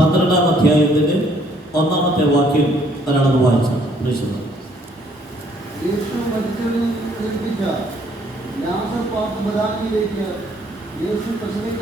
പന്ത്രണ്ടാം അധ്യായത്തിന്റെ ഒന്നാമത്തെ വാക്യം ഒരാളത് വായിച്ചു. പ്രശ്നം യേശു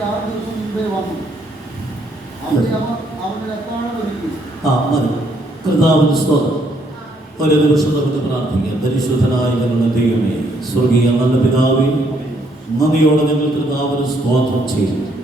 ആറ് ദിവസം മുമ്പേ വന്നു. ആ മതി. കർത്താവിന് സ്തോത്രം. ഒരു നിമിഷം നമുക്ക് പ്രാർത്ഥിക്കാം. പരിശുദ്ധനായ ഞങ്ങളുടെ ദൈവമേ സ്വർഗീയ നല്ല പിതാവേ നന്ദിയോടെ ഞങ്ങൾ കർത്താവിന് സ്തോത്രം ചെയ്യും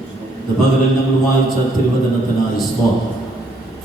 ഇത് പകരം നമ്മൾ വായിച്ച തിരുവചനത്തിനായി സ്തോത്രം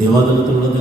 ഈ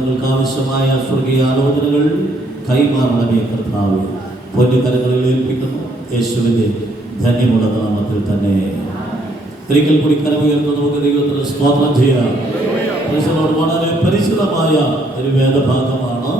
നിങ്ങൾക്ക് ആവശ്യമായ സ്വർഗീയ ആലോചനകൾ കൈമാറണമേ കർത്താവ്. പൊന്നുകരങ്ങളിൽ ഏൽപ്പിക്കുന്നു. യേശുവിന്റെ ധന്യമുള്ള നാമത്തിൽ തന്നെ. ഒരിക്കൽ കൂടി കരമുയർന്ന് നമുക്ക് ദൈവത്തിന് സ്തോത്രം ചെയ്യാം. പരിശുദ്ധനോട് വളരെ പരിചിതമായ ഒരു വേദഭാഗമാണ്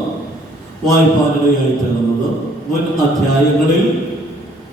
വായ്പാനിടയായി തരുന്നത് മുൻ അധ്യായങ്ങളിൽ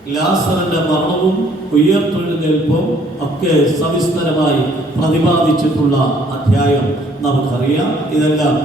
ലാസറിന്റെ മരണവും ഉയർത്തെഴുന്നേൽപ്പും ഒക്കെ സവിസ്തരമായി പ്രതിപാദിച്ചിട്ടുള്ള അധ്യായം നമുക്കറിയാം. ഇതെല്ലാം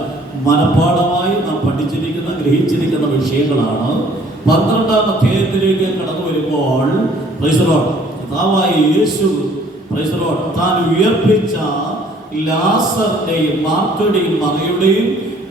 മനഃപ്പാഠമായി നാം പഠിച്ചിരിക്കുന്ന ഗ്രഹിച്ചിരിക്കുന്ന വിഷയങ്ങളാണ്. പന്ത്രണ്ടാം അധ്യായത്തിലേക്ക് കടന്നു വരുമ്പോൾ യേശു താൻ ഉയർപ്പിച്ച ലാസറിന്റെയും മാർക്കയുടെയും മകയുടെയും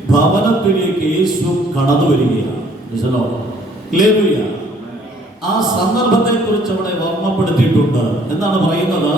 ഭവനത്തിലേക്ക് യേശു കടന്നു വരികയാണ്. ആ സന്ദർഭത്തെ കുറിച്ച് അവിടെ ഓർമ്മപ്പെടുത്തിയിട്ടുണ്ട്. എന്നാണ് പറയുന്നത്?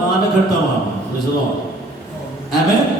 കാലഘട്ടമാണ്.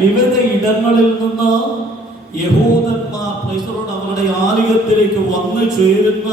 വിവിധ ഇടങ്ങളിൽ നിന്ന് യഹൂദന്മാർ അവരുടെ ആലയത്തിലേക്ക് വന്നു ചേരുന്ന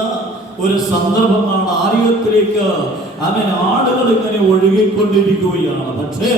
ഒരു സന്ദർഭമാണ് ആലയത്തിലേക്ക്. അവൻ ആളുകൾ ഇങ്ങനെ ഒഴുകിക്കൊണ്ടിരിക്കുകയാണ്. പക്ഷേ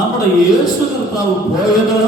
നമ്മുടെ യേശു കർത്താവ് പോയത്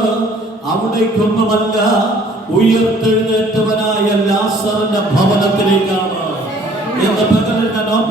അവിടേക്കൊന്നുമല്ല. ഉയർത്തെഴുന്നേറ്റവനായ ലാസറിന്റെ ഭവനത്തിലേക്കാണ്. നാം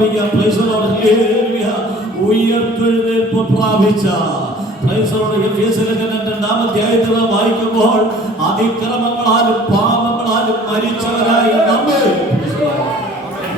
വായിക്കുമ്പോൾ അതിക്രമങ്ങളാലും പാപങ്ങളാലും മരിച്ചവരായ നമ്മെ പ്രൈസ് ദി ലോർഡ്.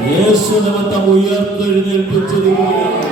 യേശു നിമിത്തം ഉയർത്തെഴുന്നേൽപ്പിച്ചിരിക്കുകയാണ്.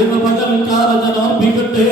ഇന്ന് പകൽക്കാലം ഞാൻ ഓർമ്മിക്കട്ടെ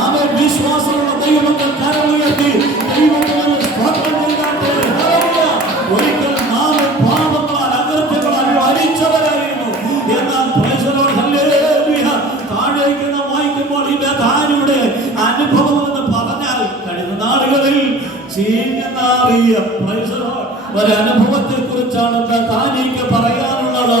the Lord. ഒരനുഭവത്തെ കുറിച്ചാണ് താനിക്ക് പറയാനുള്ളത്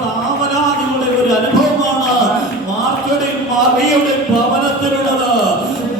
Lord. ഒരു അനുഭവമാണ് മാർക്കയുടെയും മറിയയുടെയും ഭവനത്തിലുള്ളത്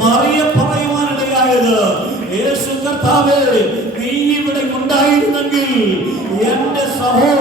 മറിയ പറയുവാനിടയായത് കർത്താവേ നീ ഇവിടെ ഉണ്ടായിരുന്നെങ്കിൽ എന്റെ സഹോദരൻ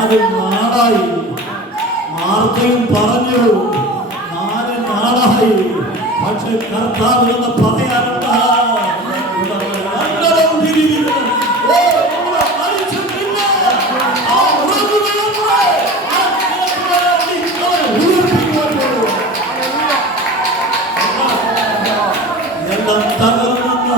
നാല് നാടായി മാർഗയും പറഞ്ഞു നാല് നാടായി പക്ഷെ കർത്താവിനെന്ന് പറയാറുണ്ട്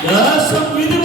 Yes, I'm with you.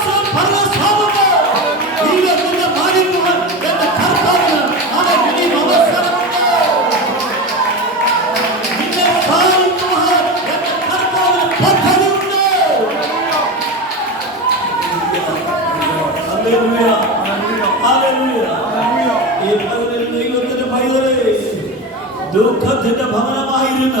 ദുഃഖത്തിന്റെ ഭവനമായിരുന്ന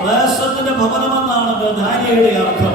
പ്രയാസത്തിന്റെ ഭവനമെന്നാണ് ബഥാനിയയുടെ അർത്ഥം.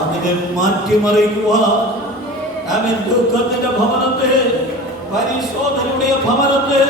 അതിനെ മാറ്റിമറിക്കുവാൻ അവൻ ദുഃഖത്തിന്റെ ഭവനത്തെ പരിശോധനയുടെ ഭവനത്തെ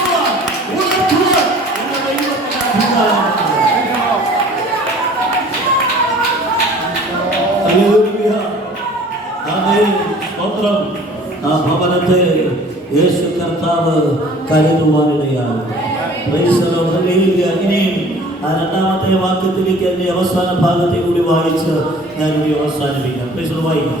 ആ രണ്ടാമത്തെ വാക്യത്തിലേക്ക് എന്റെ അവസാന ഭാഗത്തെ കൂടി വായിച്ച് ഞാൻ ഇവിടെ അവസാനിപ്പിക്കാം. വായിക്കാം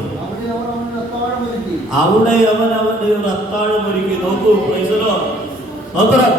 അവിടെ അവൻ അവന്റെ ഒരു അത്താഴം ഒരുക്കി നോക്കൂ പ്രൈസലോ. സ്തോത്രം.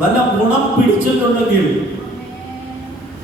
വല്ല ഗുണം പിടിച്ചിട്ടുണ്ടെങ്കിൽ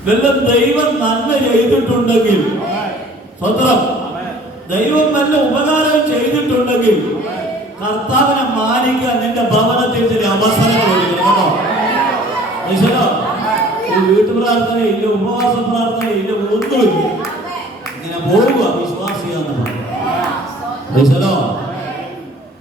വല്ല ദൈവം നന്മ ചെയ്തിട്ടുണ്ടെങ്കിൽ സ്വത്രം ദൈവം നല്ല ഉപകാരം ചെയ്തിട്ടുണ്ടെങ്കിൽ കർത്താവിനെ മാനിക്കാൻ നിന്റെ ഭവനത്തിൽ ചില അവസരങ്ങൾ കേട്ടോ ഈശ്വരോ, ഈ വീട്ടു പ്രാർത്ഥന ഇല്ല ഉപവാസ പ്രാർത്ഥന ഇല്ല ഒന്നുമില്ല. ഇങ്ങനെ പോവുക വിശ്വാസിയാന്ന് പറഞ്ഞു.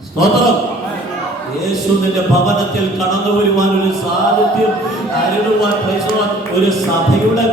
സ്തോത്രം. യേശുവിന്റെ ഭവനത്തിൽ കടന്നു വരുവാൻ ഒരു സാന്നിധ്യം അരുളുവാൻ ഒരു സഭയുടെ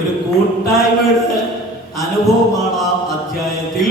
ഒരു കൂട്ടായ്മയുടെ അനുഭവമാണ് ആ അധ്യായത്തിൽ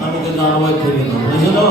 നമുക്ക് കാണുവാൻ കഴിയുന്നത്.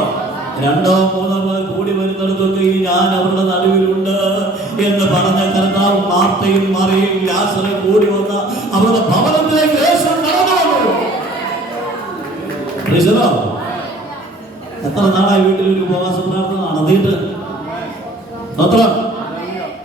രണ്ടോ മൂന്നോ കൂടി വരുന്നിടത്തൊക്കെ ഈ ഞാൻ അവരുടെ നടുവിലുണ്ട് എന്ന് പറഞ്ഞ മാർത്തയും മറിയും ലാസറും കൂടി വന്ന അവരുടെ ഭവനത്തിലേക്ക് എത്ര നാളായി വീട്ടിൽ ഒരു ഉപവാസ പ്രാർത്ഥന നടത്തിയിട്ട് സ്തോത്രം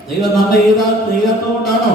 ദൈവം നല്ല ചെയ്ത ചെയ്യാത്തതുകൊണ്ടാണോ.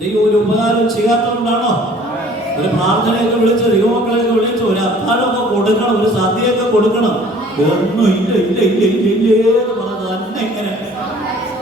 ദൈവം ഒരു ഉപകാരം ചെയ്യാത്തതുകൊണ്ടാണോ ഒരു പ്രാർത്ഥനയൊക്കെ വിളിച്ച് ദൈവമക്കളെയൊക്കെ വിളിച്ച് ഒരു അത്താഴമൊക്കെ കൊടുക്കണം ഒരു സദ്യയൊക്കെ കൊടുക്കണം. ഒന്നും ഇല്ല ഇല്ല ഇല്ല ഇല്ല ഇല്ല എന്ന് പറഞ്ഞത് തന്നെ ഇങ്ങനെ.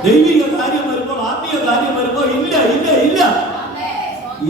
ദൈവിക കാര്യം വരുമ്പോൾ ആത്മീയ കാര്യം വരുമ്പോൾ ഇല്ല ഇല്ല ഇല്ല.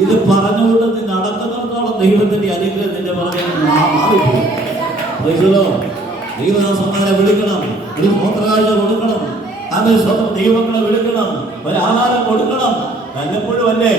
ഇത് പറഞ്ഞുകൊണ്ട് നീ നടക്കുന്നിടത്തോളം ദൈവത്തിന്റെ അനുഗ്രഹം നിന്റെ പറഞ്ഞോ ദൈവദാസന്മാരെ വിളിക്കണം. ഒരു സ്വോത്രകാഴ്ച കൊടുക്കണം. അത് സ്വന്തം ദൈവങ്ങളെ വിളിക്കണം. ഒരു ആഹാരം കൊടുക്കണം. വല്ലപ്പോഴും അല്ലേ.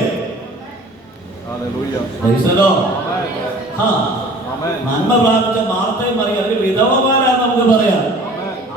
നന്മ പ്രാപിച്ച വാർത്തയും പറയാം അവർ വിധവമാരാ നമുക്ക് പറയാം.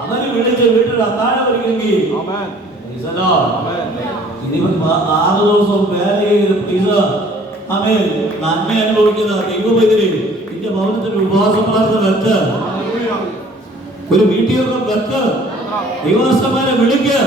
അവർ വിളിച്ച് വീട്ടിൽ അത്താഴം ഒരുങ്ങി ആ- ആറ് ദിവസം വേല ചെയ്ത് പ്ലീസ് അമേ നന്മ അനുഭവിക്കുന്ന ദൈവപൈതരി നിന്റെ ഭവനത്തിൽ ഉപവാസ പ്രാർത്ഥന വെക്ക് ഒരു വീട്ടിലൊക്കെ വെക്ക് ദൈവസ്ഥമാരെ വിളിക്ക്.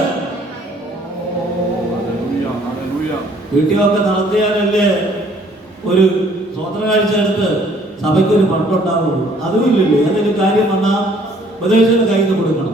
വീട്ടിലൊക്കെ നടത്തിയാലല്ലേ ഒരു സ്വതന്ത്ര കാഴ്ച എടുത്ത് സഭയ്ക്ക് ഒരു പണ്ടുണ്ടാകുള്ളൂ അതും ഇല്ലല്ലോ. ഏതൊരു കാര്യം വന്നാൽ ഉപദേശത്തിന് കയ്യിൽ നിന്ന് കൊടുക്കണം.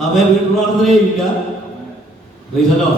അവയെ വീട്ടു ഇല്ല റീസലോ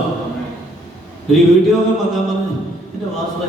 ഒരു വീഡിയോ വെക്കാൻ പറഞ്ഞ് എന്റെ വാസ്തവ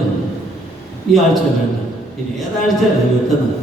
ഈ ആഴ്ച വേണ്ട. ഇനി ഏതാഴ്ച വെക്കുന്നത്?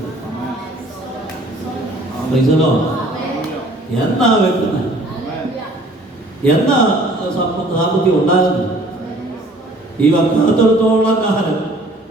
റീസലോ എന്നാ വെക്കുന്നത്? എന്നാ സമ്പ- സാമ്പത്തികം ഉണ്ടാകുന്നത്? ഈ വക്കാത്തിടത്തോളം കാലം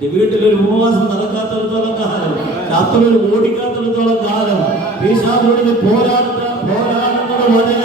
ഈ വീട്ടിലൊരു ഉപവാസം നടക്കാത്തിടത്തോളം കാലം രാത്രിയിൽ ഓടിക്കാത്തിടത്തോളം കാലം പീശാദോടിന് പോരാട്ട പോരാടുന്നത് വരെ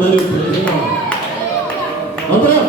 തുടരും മാത്രം.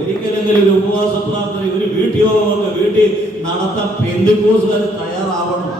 ഒരിക്കലെങ്കിലും ഒരു ഉപവാസ പ്രാർത്ഥന ഒരു വീട്ടിയോഗമൊക്കെ വീട്ടിൽ നടത്താൻ പെന്തുകോസുകാർ തയ്യാറാവണം.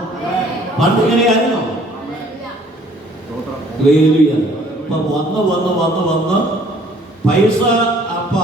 പണ്ട് ഇങ്ങനെയായിരുന്നോ. ഇപ്പൊ വന്ന് വന്ന് വന്ന് വന്ന് പൈസ അപ്പ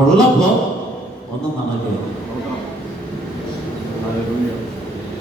ഉള്ളപ്പോ ഒന്നും നടക്കില്ല.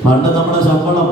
പണ്ട് നമ്മുടെ ശമ്പളം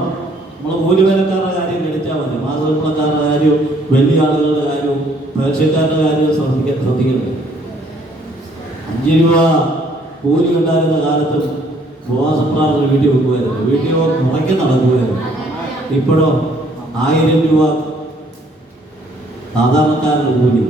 നമ്മൾ കൂലിവേലക്കാരുടെ കാര്യം എടുത്താൽ മതി. മാതൃപ്പണക്കാരുടെ കാര്യം കാര്യവും വലിയ ആളുകളുടെ കാര്യവും പേർഷ്യക്കാരുടെ കാര്യവും ശ്രദ്ധിക്കാൻ ശ്രദ്ധിക്കരുത്. അഞ്ച് രൂപ കൂലി ഉണ്ടായിരുന്ന കാലത്തും ഉപവാസപ്രാർത്ഥന വീട്ടിൽ വെക്കുമായിരുന്നു വീട്ടിൽ മുറയ്ക്ക് നടക്കുമായിരുന്നു. ഇപ്പോഴോ ആയിരം രൂപ സാധാരണക്കാരുടെ കൂലി.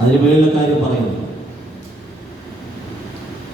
അതിന് മേളിലെ കാര്യം പറയുന്നു.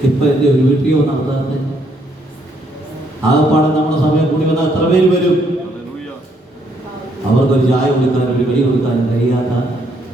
ഇപ്പൊ എന്റെ ഒരു വീട്ടിൽ നടത്താത്ത ആകപ്പാടെ നമ്മുടെ സമയം കൂടി വന്നാൽ എത്ര പേര് വരും? അവർക്കൊരു ചായ കൊടുക്കാനും ഒരു കടി കൊടുക്കാനും കഴിയാത്ത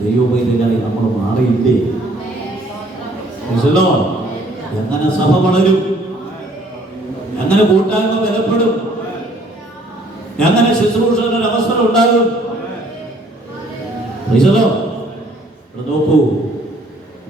ദൈവപൈതലായി നമ്മൾ മാറിയില്ലേ? മനസ്സിലോ എങ്ങനെ സഭ വളരും? എങ്ങനെ കൂട്ടായ്മ ബലപ്പെടും? എങ്ങനെ ശുശ്രൂഷകളുടെ അവസരം ഉണ്ടാകും? മനസ്സിലോ നോക്കൂ.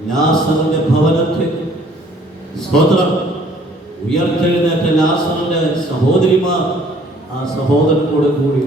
ലാസറിന്റെ ഭവനത്തിൽ സ്തോത്രം. ഉയർത്തെഴുന്നേറ്റ ലാസറിന്റെ സഹോദരിമാർ ആ സഹോദരനോട് കൂടി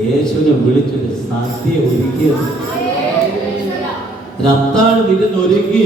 യേശുവിനെ വിളിച്ചൊരു സദ്യ ഒരുക്കിയത് രത്താഴ് വിരുന്ന് ഒരുക്കി.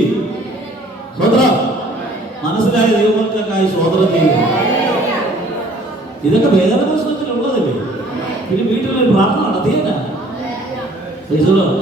മനസ്സിലായ ദൈവങ്ങൾക്കായി സ്വതന്ത്രം ചെയ്യുന്നു ഇതൊക്കെ വേദനപുസ്തകത്തിലുള്ളതല്ലേ പിന്നെ വീട്ടിലൊരു പ്രാർത്ഥന നടത്തിയല്ല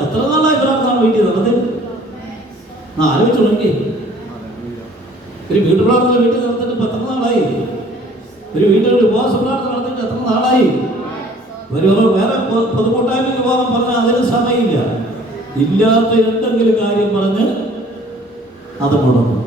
എത്ര നാളായി പ്രാർത്ഥന വീട്ടിൽ നടത്തി? ആലോചിച്ചു നോക്കി ഒരു വീട് പ്രാർത്ഥന വീട്ടിൽ നടത്തിട്ട് ഇപ്പൊ എത്ര നാളായി? ഒരു വീട്ടിൽ ഒരു ഉപവാസ പ്രാർത്ഥന നടത്തിട്ട് എത്ര നാളായി? ഒരു വേറെ പൊതുക്കൂട്ടായ്മ പോകാൻ പറഞ്ഞാൽ അതിന് സമയമില്ല. ഇല്ലാത്ത എന്തെങ്കിലും കാര്യം പറഞ്ഞ് അത് മുടങ്ങും.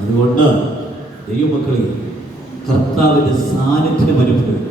അതുകൊണ്ട് ദൈവമക്കളെ കർത്താവിന്റെ സാന്നിധ്യം അനുഭവിക്കും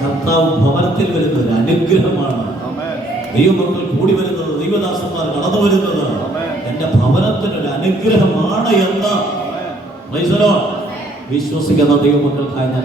കർത്താവ് ഭവനത്തിൽ വരുന്ന ഒരു അനുഗ്രഹമാണ്. ദൈവമക്കൾ കൂടി വരുന്നത് ദൈവദാസന്മാർ കടന്നു വരുന്നത്. എന്റെ ഭവനത്തിനൊരു അനുഗ്രഹമാണ് എന്ന്. വിശ്വസിക്കുന്ന ദൈവമക്കൾക്കായി ഞാൻ.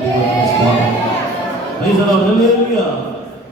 Hallelujah.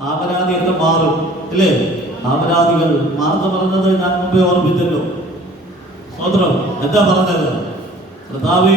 ആപരാധിയൊക്കെ മാറും. അല്ലേ? ആപരാധികൾ മാർന്ന് പറഞ്ഞത് ഞാൻ മുമ്പേ ഓർമ്മിച്ചല്ലോ. സ്വതന്ത്രം എന്താ പറഞ്ഞത്? കർത്താവേ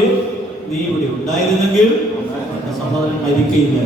നീ ഇവിടെ ഉണ്ടായിരുന്നെങ്കിൽ സഹോദരൻ മരിക്കുകയില്ല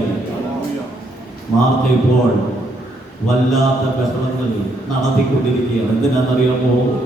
മാർത്ത ഇപ്പോൾ വല്ലാത്ത ബഹളങ്ങൾ നടത്തിക്കൊണ്ടിരിക്കുകയാണ്. എന്തിനാണെന്നറിയാമോ?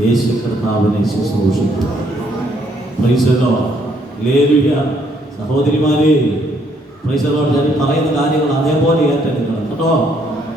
യേശു കർത്താവിനെ ശുശ്രൂഷിക്കുക. പ്രൈസലോ ലേലുയ സഹോദരിമാരെ പ്രൈസലോ ഞാൻ പറയുന്ന കാര്യങ്ങൾ അതേപോലെ ഏറ്റെടുക്കണം കേട്ടോ.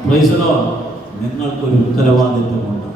പ്രൈസലോ നിങ്ങൾക്കൊരു ഉത്തരവാദിത്വമുണ്ട്.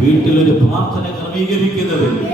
വീട്ടിലൊരു പ്രാർത്ഥന ക്രമീകരിക്കുന്നതിൽ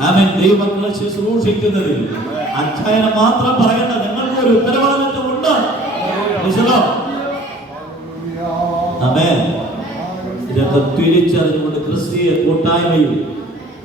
ആമൻ ദൈവങ്ങളെ ശുശ്രൂഷിക്കുന്നതിൽ അധ്യയനം മാത്രം പറയണ്ട നിങ്ങൾക്കൊരു ഉത്തരവാദിത്വമുണ്ട്. പ്രൈസലോ തിരിച്ചറിഞ്ഞുകൊണ്ട് ക്രിസ്തീയ കൂട്ടായ്മയിൽ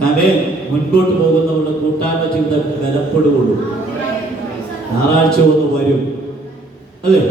തന്നെ മുൻപോട്ട് പോകുന്നവരുടെ കൂട്ടായ്മ ചിന്ത ബലപ്പെടുകയുള്ളൂ ഞായറാഴ്ച ഒന്ന് വരും. അല്ലേ?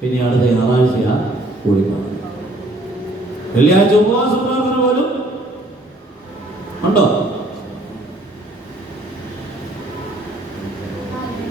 പിന്നെ അടുത്ത ഞായറാഴ്ച കൂടി വെള്ളിയാഴ്ച ഉപവാസ പ്രാർത്ഥന പോലും ഉണ്ടോ?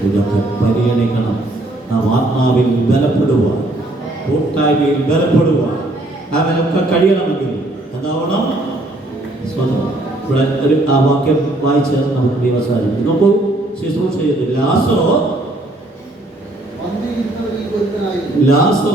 ഇതൊക്കെ പരിഗണിക്കണം. നാം ആത്മാവിൽ ബലപ്പെടുവാൻ കൂട്ടായ്മയിൽ ബലപ്പെടുവാൻ. അവനൊക്കെ കഴിയണമെങ്കിൽ എന്താവണം സ്വന്തം ഇവിടെ ഒരു ആ വാക്യം വായിച്ച് നമുക്ക് വ്യവസായം നോക്കൂ ശുശ്രൂഷ ചെയ്ത് ലാസോ ലാസോ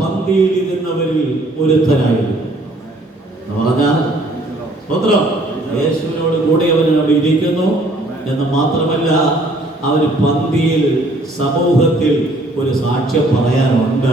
പന്തിയിൽ ഇരുന്നവരിൽ ഒരുത്തനായിരുന്നു. പറഞ്ഞാൽ സ്തോത്രം. യേശുവിനോട് കൂടെ അവനോട് ഇരിക്കുന്നു. എന്ന് മാത്രമല്ല അവന് പന്തിയിൽ സമൂഹത്തിൽ ഒരു സാക്ഷ്യം പറയാനുണ്ട്.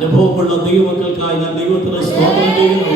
അനുഭവമുള്ള ദൈവമക്കൾക്കായി ഞാൻ ദൈവത്തിന് സ്തോത്രം ചെയ്യുന്നു.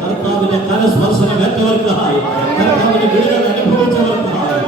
കർത്താവിന്റെ കരസ്പർശനം ഏറ്റവർക്കായി കർത്താവിന്റെ വിടുതൽ അനുഭവിച്ചവർക്കായി.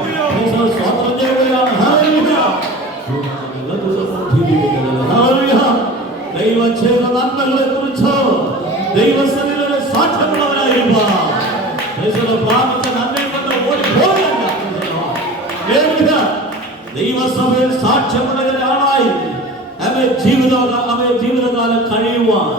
ഹല്ലേലൂയ. ദൈവം ചെയ്ത നന്മകളെ കുറിച്ച് ദൈവസന്നിധിയിലെ സാക്ഷ്യമുള്ളവരായിരിക്കാം പ്രാപിച്ച നന്മയിൽ കൊണ്ട് ഓടി പോകണ്ട. ദൈവസഭയിൽ സാക്ഷ്യമുള്ള ഒരാളായി. അവൻ ജീവിത അവൻ ജീവിതകാലം കഴിയുവാൻ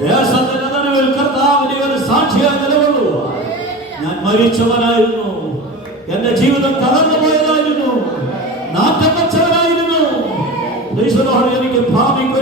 ദേശത്തിന്റെ നടുവിൽ കർത്താവിനെ ഒരു സാക്ഷിയായി നിലകൊള്ളുവാൻ ഞാൻ മരിച്ചവനായിരുന്നു. എന്റെ ജീവിതം തകർന്നു പോയതായിരുന്നു. നാട്ടം വെച്ചവനായിരുന്നു. എനിക്ക് ഭാവിക്ക്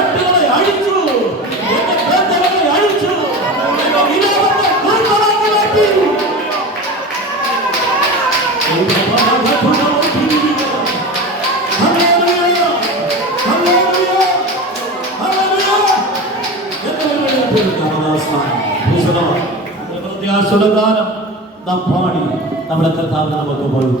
সাবধানতা অবহিত